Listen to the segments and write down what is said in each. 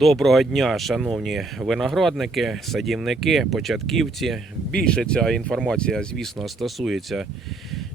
Доброго дня, шановні виноградники, садівники, початківці. Більше ця інформація, звісно, стосується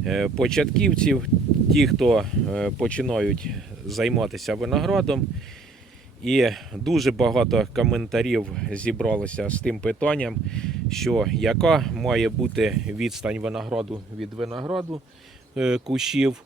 е, початківців, ті, хто е, починають займатися виноградом. І дуже багато коментарів зібралося з тим питанням, що яка має бути відстань винограду від винограду е, кущів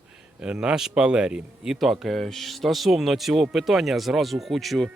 на шпалері. І так, стосовно цього питання, зразу хочу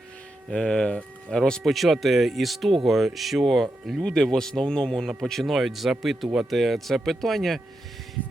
розпочати із того, що люди в основному починають запитувати це питання,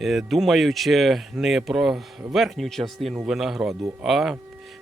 е, думаючи не про верхню частину винограду, а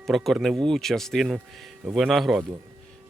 про корневу частину винограду.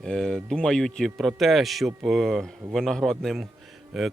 Е, Думають про те, щоб е, виноградним е,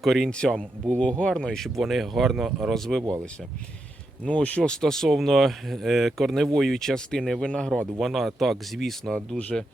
корінцям було гарно і щоб вони гарно розвивалися. Ну, що стосовно е, корневої частини винограду, вона так, звісно, дуже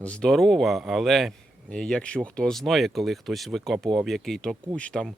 здорова, але якщо хто знає, коли хтось викопував який-то кущ там,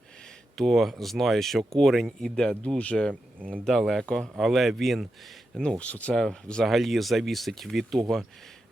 то знає, що корінь іде дуже далеко, але він, ну, це взагалі завісить від того,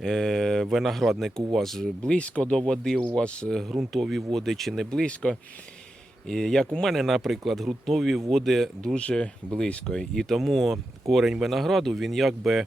е, виноградник у вас близько до води, у вас е, ґрунтові води чи не близько. Як у мене, наприклад, ґрунтові води дуже близько. І тому корень винограду він якби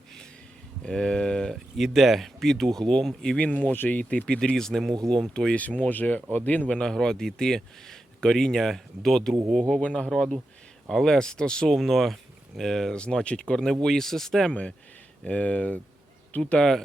е, іде під углом, і він може йти під різним углом. Тобто може один виноград йти коріння до другого винограду. Але стосовно е, значить, корневої системи, е, тут е,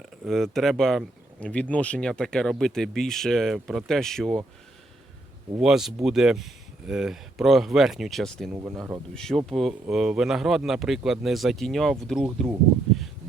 треба відношення таке робити більше про те, що у вас буде е, про верхню частину винограду, щоб е, виноград, наприклад, не затіняв друг другу,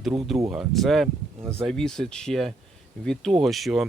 друг друга. Це завісить ще від того, що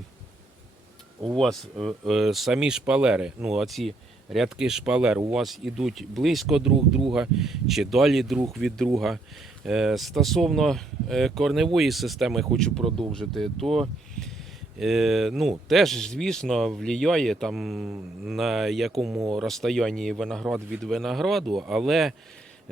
у вас е, е, самі шпалери, ну оці рядки шпалер у вас ідуть близько друг друга чи далі друг від друга. Е, Стосовно е, корневої системи хочу продовжити, то Е, ну, теж, звісно, впливає там на якому розстоянні виноград від винограду, але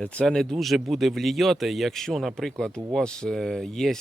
це не дуже буде впливати, якщо, наприклад, у вас е, є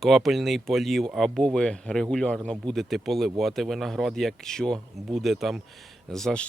капельний полів, або ви регулярно будете поливати виноград, якщо буде там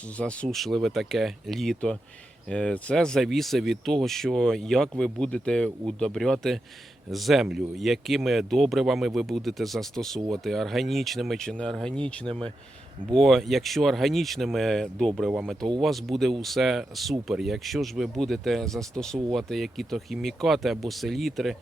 засушливе таке літо. Е, Це завісить від того, що як ви будете удобряти землю, якими добривами ви будете застосовувати, органічними чи неорганічними. Бо якщо органічними добривами, то у вас буде усе супер. Якщо ж ви будете застосовувати які-то хімікати або селітри,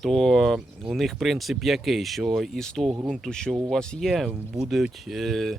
то у них принцип який, що із того ґрунту, що у вас є, будуть е,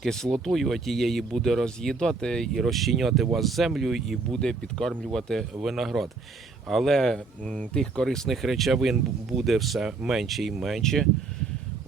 кислотою тієї буде роз'їдати і розчиняти вас землю і буде підкармлювати виноград. Але тих корисних речовин буде все менше і менше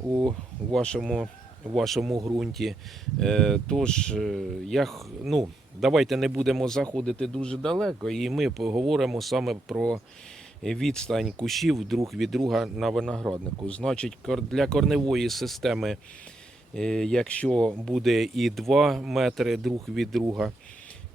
у вашому, вашому ґрунті. Е, Тож, е, я, ну, давайте не будемо заходити дуже далеко, і ми поговоримо саме про відстань кущів друг від друга на винограднику. Значить, для корневої системи, якщо буде і 2 метри друг від друга,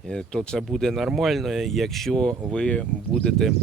е, то це буде нормально, якщо ви будете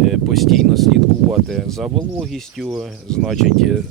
е, постійно слідкувати за вологістю, значить е,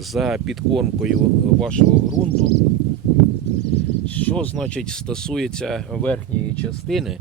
за підкормкою вашого ґрунту. Що значить стосується верхньої частини,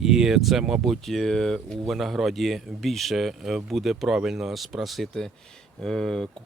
і це, мабуть, е, у винограді більше е, буде правильно спросити е,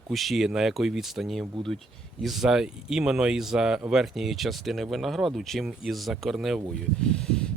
кущі, на якій відстані будуть із-за іменно із-за верхньої частини винограду, чим із-за корневої.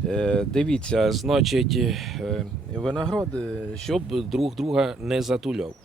Е, Дивіться, значить, е, виноград, е, щоб друг друга не затуляв.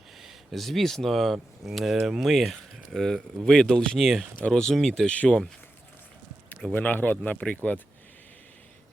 Звісно, е, ми, е, ви повинні розуміти, що виноград, наприклад,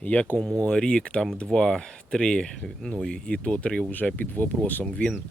якому рік, там два-три, ну і то три вже під вопросом, він е,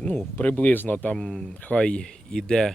ну, приблизно там хай іде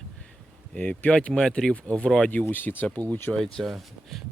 5 метрів в радіусі, це виходить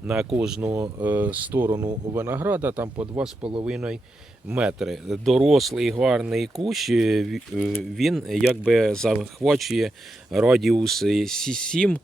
на кожну е, сторону винограда, там по 2,5 метри. Дорослий гарний кущ, е, ві- е, він якби захвачує радіус е, 7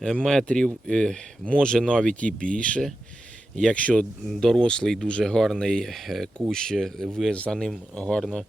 метрів, е, може навіть і більше. Якщо дорослий дуже гарний е, кущ, е, ви за ним гарно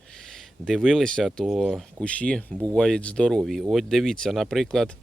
дивилися, то кущі бувають здорові. От дивіться, наприклад,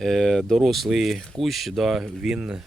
е, дорослий кущ, да, він, е,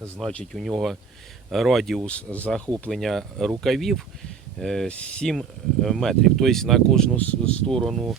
значить, у нього радіус захоплення рукавів е, 7 метрів. Тобто на кожну сторону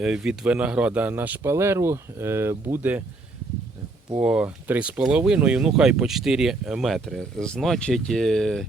е, від винограда на шпалеру е, буде по 3,5, ну хай по 4 метри. Значить, е, е,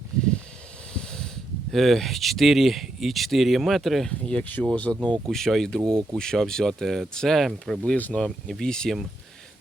4,4 метри, якщо з одного куща і другого куща взяти, це приблизно 8,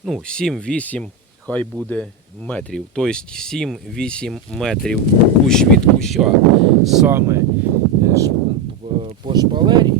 ну 7-8, хай буде метрів. Тобто 7-8 метрів кущ від куща. Саме е, по шпалері,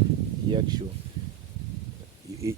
якщо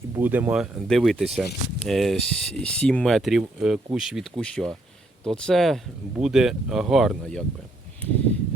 будемо дивитися е, 7 метрів е, кущ від куща, то це буде гарно, якби.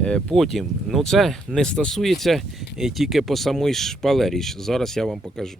Е, Потім, ну це не стосується е, тільки по самій шпалері. Зараз я вам покажу.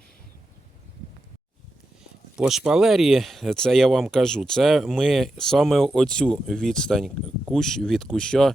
По шпалері, е, це я вам кажу, це ми саме оцю відстань кущ від куща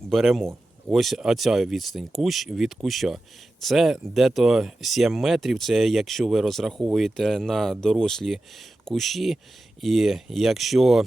беремо. Ось оця відстань кущ від куща. Це дето 7 метрів. Це якщо ви розраховуєте на дорослі кущі. І якщо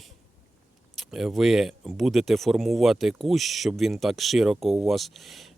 ви будете формувати кущ, щоб він так широко у вас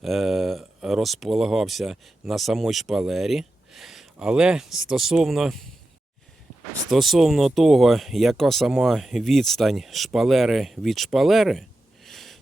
е, розполагався на самій шпалері. Але стосовно, стосовно того, яка сама відстань шпалери від шпалери,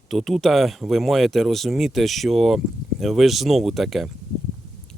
то тут ви маєте розуміти, що ви ж знову таке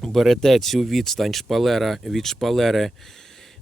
берете цю відстань шпалера від шпалери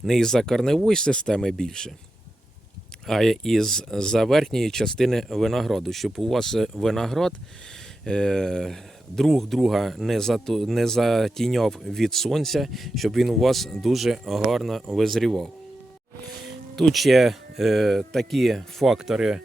не із-за корневої системи більше, а із за верхньої частини винограду, щоб у вас е, виноград е, друг друга не, не затіняв від сонця, щоб він у вас дуже гарно визрівав. Тут ще е, такі фактори,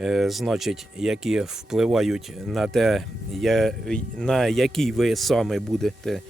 е, значить, які впливають на те, я, на якій ви саме будете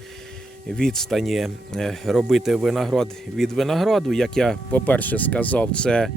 відстані е, робити виноград від винограду. Як я, по-перше, сказав, це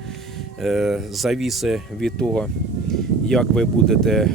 завіси від того, як ви будете е,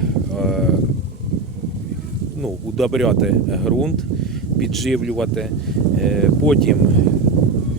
ну, удобряти ґрунт, підживлювати. Е, Потім,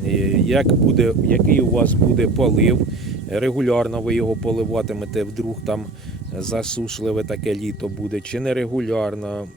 е, як буде, який у вас буде полив, регулярно ви його поливатимете, вдруг там засушливе таке літо буде, чи нерегулярно.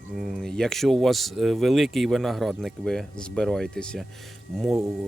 Якщо у вас е, великий виноградник, ви збираєтеся,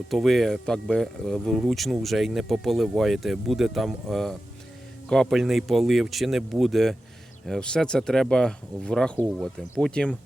то ви так би е, вручну вже й не пополиваєте. Буде там е, капельний полив чи не буде. Все це треба враховувати. Потім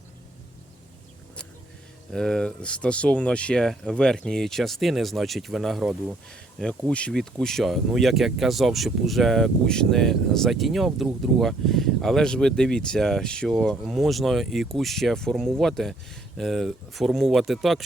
стосовно ще верхньої частини, значить, винограду, е, кущ від куща. Ну, як я казав, щоб уже кущ не затіняв друг друга. Але ж ви дивіться, що можна і кущ формувати, е, формувати так,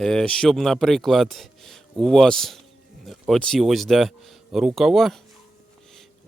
е, щоб, наприклад, у вас оці ось де рукава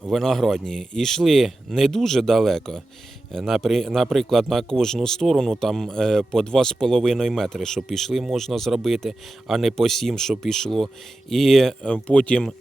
виноградні йшли не дуже далеко. Напри- Наприклад, на кожну сторону там е, по 2,5 метри, що пішли, можна зробити, а не по 7, щоб пішло. І е, потім,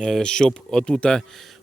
е, щоб отут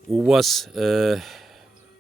у вас,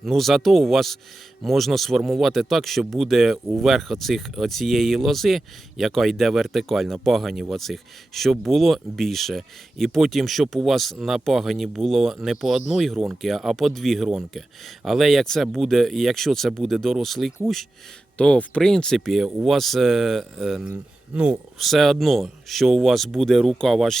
ну зато у вас можна сформувати так, що буде уверх оцих, оцієї лози, яка йде вертикально, паганів оцих, щоб було більше. І потім, щоб у вас на пагані було не по одній гронки, а по дві гронки. Але як це буде, якщо це буде дорослий кущ, то в принципі у вас е, е, ну, все одно, що у вас буде рукав аж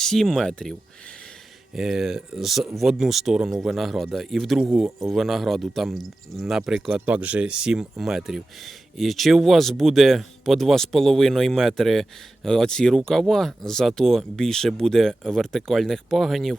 7 метрів. Е, В одну сторону винограда і в другу винограду, там, наприклад, також 7 метрів. І чи у вас буде по 2,5 метри е, оці рукава, зато більше буде вертикальних паганів,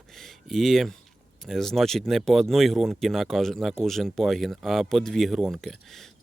і значить не по одній гронці на кожен пагін, а по дві гронки.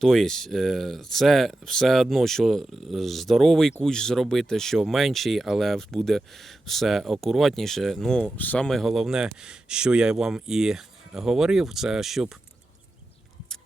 Тобто е, це все одно, що здоровий кущ зробити, що менший, але буде все акуратніше. Ну, саме головне, що я вам і говорив, це щоб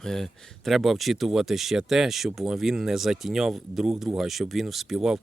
е, треба вчитувати ще те, щоб він не затіняв друг друга, щоб він вспівав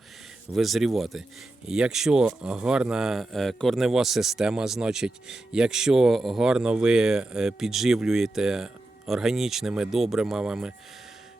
визрівати. Якщо гарна е, корнева система, значить, якщо гарно ви е, підживлюєте органічними добривами,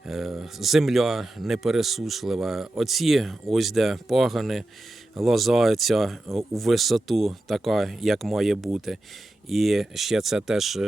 е, земля непересушлива. Оці ось де пагани лозаються у висоту, така, як має бути. І ще це теж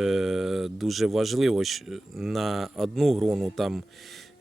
дуже важливо, що на одну грону там.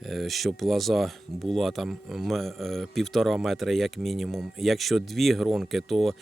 Е, Щоб лоза була там е, півтора метра як мінімум. Якщо дві гронки, то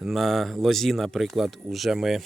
на лозі, наприклад, уже ми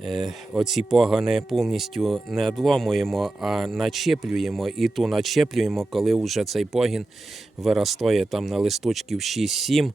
е, оці пагани повністю не обламуємо, а начеплюємо. І то начеплюємо, коли вже цей пагін виростає там на листочків 6-7.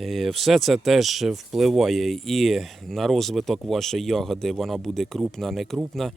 Е, Все це теж впливає і на розвиток вашої ягоди, вона буде крупна, не крупна,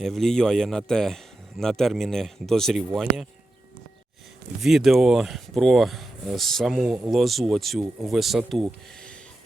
влияє на те, на терміни дозрівання. Відео про е, саму лозу, оцю висоту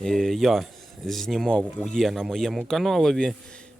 е, я знімав є на моєму каналові.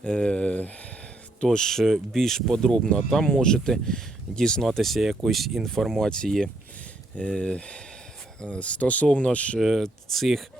Е, Тож більш подробно там можете дізнатися якоїсь інформації. Стосовно ж цих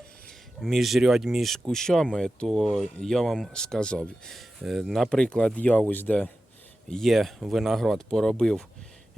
міжрядь між кущами, то я вам сказав. Наприклад, я ось де є виноград, поробив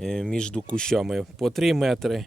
е, між кущами по 3 метри,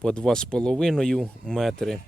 по 2,5 метри.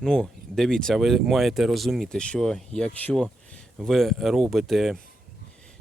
Ну, дивіться, ви маєте розуміти, що якщо ви робите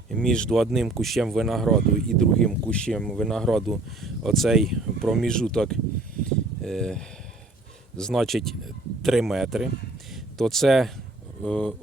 між одним кущем винограду і другим кущем винограду оцей проміжуток, е, значить 3 метри, то це е,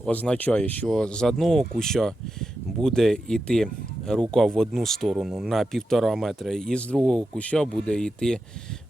означає, що з одного куща буде йти рукав в одну сторону на півтора метра, і з другого куща буде йти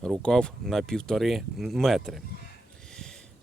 рукав на півтори метри.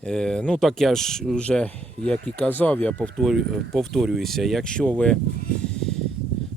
Е, Ну, так я ж вже, як і казав, я повторю, повторююся, якщо ви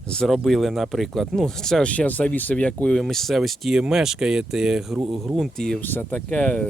зробили, наприклад, ну, це ж я завісив, якої місцевості мешкаєте, ґрунт і все таке,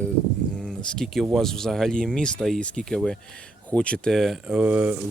скільки у вас взагалі міста і скільки ви хочете е,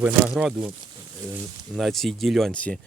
винограду е, на цій ділянці.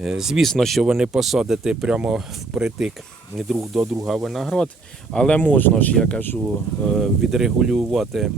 Е, Звісно, що ви не посадите прямо впритик друг до друга виноград, але можна ж, я кажу, відрегулювати,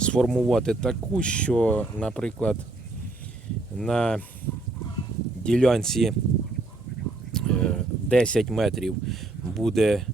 сформувати таку, що, наприклад, на ділянці е, 10 метрів буде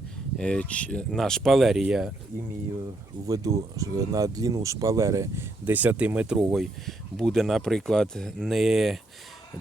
на шпалері, я імію в виду на длину шпалери 10-метрової буде, наприклад, не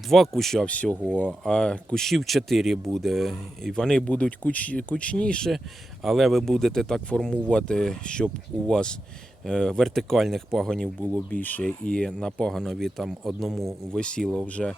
два куща всього, а кущів 4 буде. І вони будуть куч, кучніші, але ви будете так формувати, щоб у вас е, вертикальних пагонів було більше, і на паганові там одному висіло вже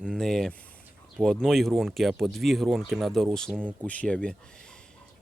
не по одній гронці, а по дві гронки на дорослому кущеві.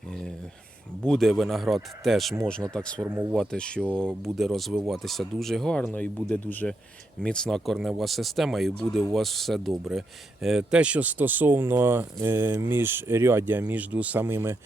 Е, Буде виноград теж можна так сформувати, що буде розвиватися дуже гарно і буде дуже міцна корнева система, і буде у вас все добре. Е, Те, що стосовно е, міжряддя між самими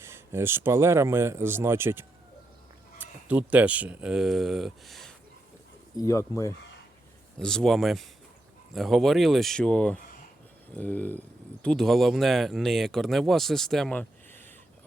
шпалерами, значить, тут теж, як ми з вами говорили, що тут головне не корнева система,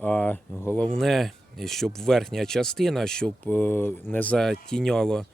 а головне, щоб верхня частина, щоб е, не затіняло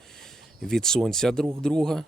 від сонця друг друга.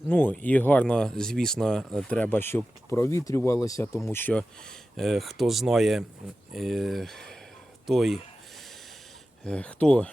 Ну і гарно, звісно, треба, щоб провітрювалося, тому що е, хто знає, е, той, хто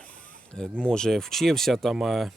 може вчився там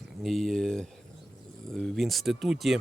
в інституті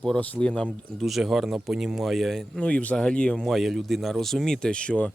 по рослинам дуже гарно понімає. Ну і взагалі має людина розуміти, що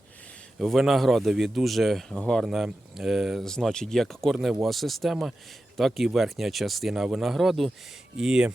виноградові дуже гарна, е, значить, як корнева система, так і верхня частина винограду. І, е,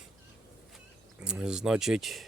значить,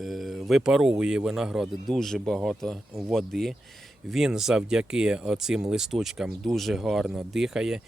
е, випаровує виноград дуже багато води. Він завдяки цим листочкам дуже гарно дихає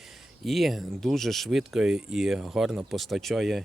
і дуже швидко і гарно постачає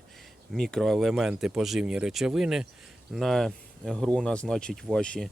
мікроелементи поживні речовини на грона, значить, ваші.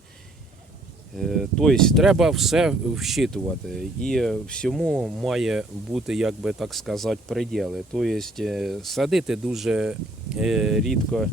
Тобто треба все вщитувати і всьому має бути, як би так сказати, приділи. Тобто е, садити дуже е, рідко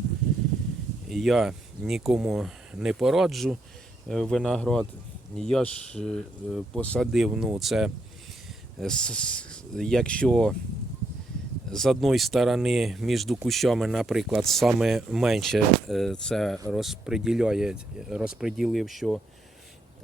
я нікому не пораджу виноград. Я ж посадив, ну це якщо з одної сторони між кущами, наприклад, саме менше е, це розподіляє, розподілив, що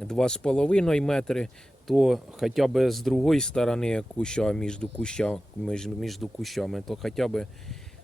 2,5 метри, то хоча б з другої сторони куща між, куща, між, між кущами, то хоча б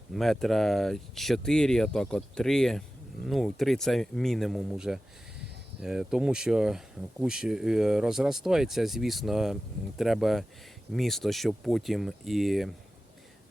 метра 4, а так от 3. Ну, 3 це мінімум уже. Е, Тому що кущ е, розростається, звісно, треба місто, щоб потім і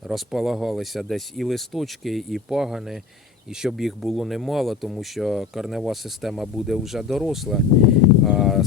розполагалися десь і листочки, і пагани, і щоб їх було немало, тому що корнева система буде вже доросла. А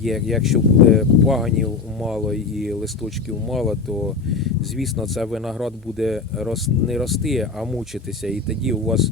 якщо буде паганів мало і листочків мало, то звісно це виноград буде не рости, а мучитися. І тоді у вас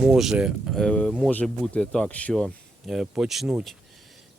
може, е, може бути так, що е, почнуть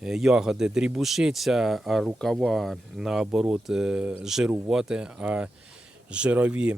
ягоди дрібушитися, а рукава наоборот е, жирувати, а жирові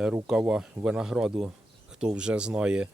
е, рукава винограду, хто вже знає,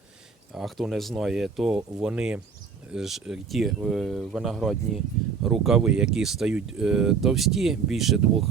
а хто не знає, то вони е, е, ті е, виноградні рукави, які стають е, товсті, більше двох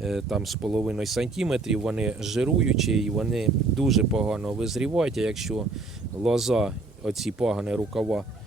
е, там з половиною сантиметрів, вони жируючі і вони дуже погано визрівають. А якщо лоза, оці погані рукава е,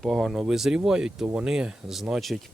погано визрівають, то вони, значить,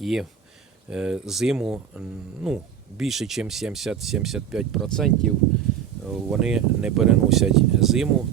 і е, зиму ну, більше, ніж 70-75% вони не переносять зиму,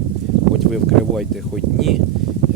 хоч ви вкривайте, хоч ні.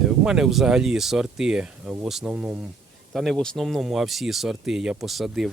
Е, В мене взагалі сорти в основному, та не в основному, а всі сорти я посадив,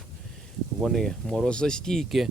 вони морозостійкі.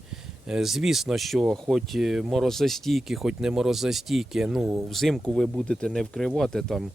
Е, Звісно, що хоч е, морозостійкі, хоч не морозостійкі, ну, взимку ви будете не вкривати там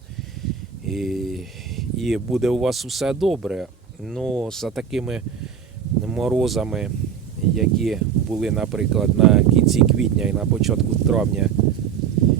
і, і буде у вас все добре. Ну, за такими морозами, які були, наприклад, на кінці квітня і на початку травня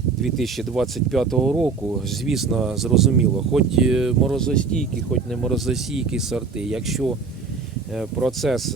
2025 року, звісно, зрозуміло, хоч е, морозостійкі, хоч не морозостійкі сорти, якщо процес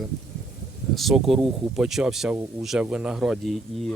сокоруху почався уже в винограді і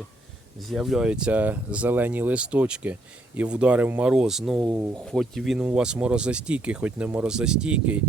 з'являються зелені листочки і вдарив мороз, ну, хоч він у вас морозостійкий, хоч не морозостійкий,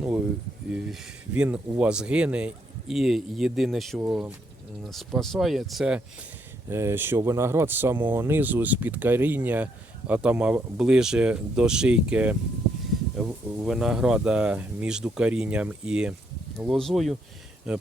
ну, він у вас гине. І єдине, що спасає, це е, що виноград з самого низу, з-під коріння, а там ближе до шийки винограда між корінням і лозою,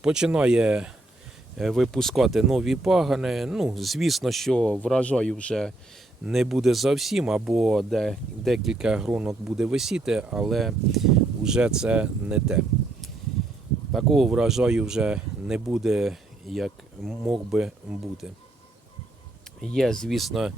починає е, випускати нові пагани. Ну, звісно, що врожаю вже не буде зовсім, або де, декілька гронок буде висіти, але вже це не те. Такого врожаю вже не буде, як мог би бути. Є, звісно,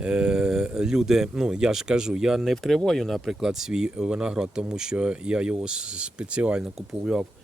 е, люди, ну я ж кажу, я не вкриваю, наприклад, свій виноград, тому що я його спеціально купував е,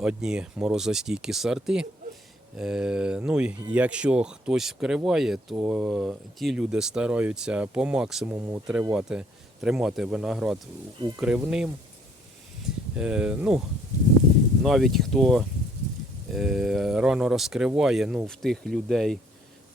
одні морозостійкі сорти. Е, Ну, якщо хтось вкриває, то ті люди стараються по максимуму тривати, тримати виноград укривним. Е, Ну, навіть хто е, рано розкриває, ну, в тих людей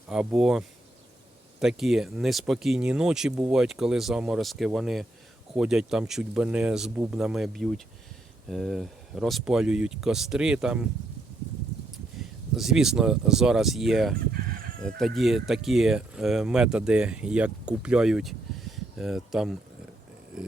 або такі неспокійні ночі бувають, коли заморозки, вони ходять там чуть би не з бубнами б'ють, е, розпалюють костри там. Звісно, зараз є е, тоді такі е, методи, як купляють е, там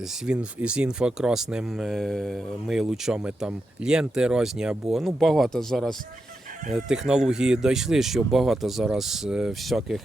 з, він, з інфокрасним е, ми лучами там ленти різні, або ну багато зараз технології дійшли, що багато зараз всяких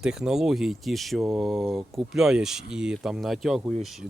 технологій, ті, що купляєш і там натягуєш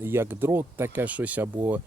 як дрот, таке щось, або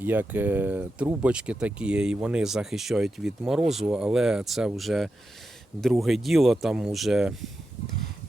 як е, трубочки такі, і вони захищають від морозу, але це вже друге діло, там вже,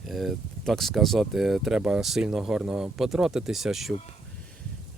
е, так сказати, треба сильно гарно потратитися, щоб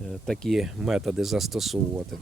е, такі методи застосовувати.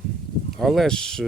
Але ж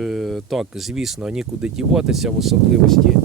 так, звісно, нікуди діватися, в особливості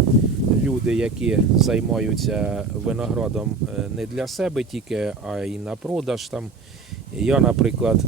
люди, які займаються виноградом не для себе тільки, а й на продаж там. Я, наприклад,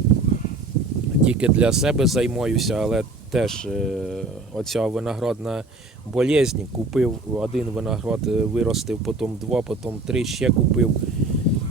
тільки для себе займаюся, але теж е, оця виноградна болезнь. Купив один виноград, е, виростив, потім два, потім три, ще купив,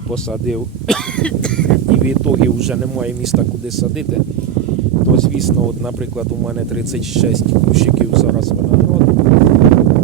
посадив. І в ітогі вже немає міста, куди садити. То звісно, от, наприклад, у мене 36 кущиків зараз винограду.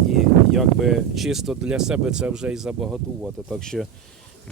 І якби чисто для себе це вже і забагатувати. Так що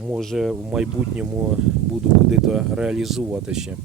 може в майбутньому буду куди-то реалізувати ще.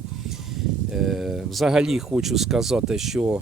Е, Взагалі хочу сказати, що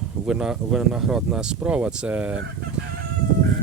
виноградна справа це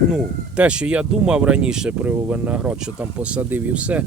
ну, те, що я думав раніше про виноград, що там посадив і все,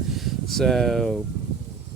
це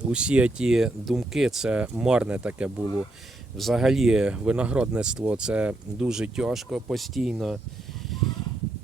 усі ті думки, це марне таке було. Взагалі, виноградництво це дуже тяжко постійно.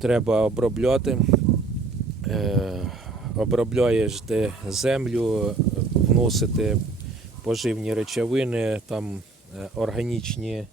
Треба обробляти. Е, обробляєш де землю, вносити поживні речовини, там е, органічні,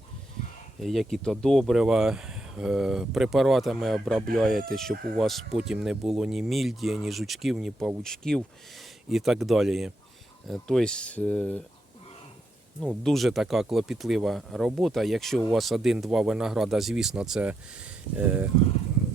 які то добрива, е, препаратами обробляєте, щоб у вас потім не було ні мільді, ні жучків, ні павучків і так далі. Е, Тобто, е, ну, дуже така клопітлива робота. Якщо у вас один-два винограда, звісно, це е,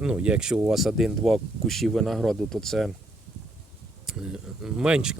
ну, якщо у вас один-два кущі винограду, то це е, менш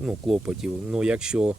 ну, клопотів. Ну, якщо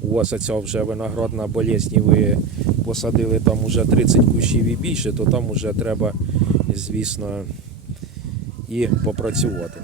у вас оця вже виноградна болезнь і ви посадили там уже 30 кущів і більше, то там вже треба, звісно, і попрацювати.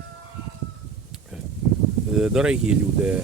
Е, Дорогі люди,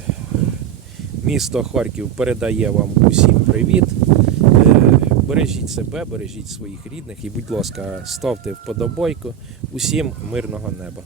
місто Харків передає вам усім привіт. Е, Бережіть себе, бережіть своїх рідних і, будь ласка, ставте вподобайку. Усім мирного неба.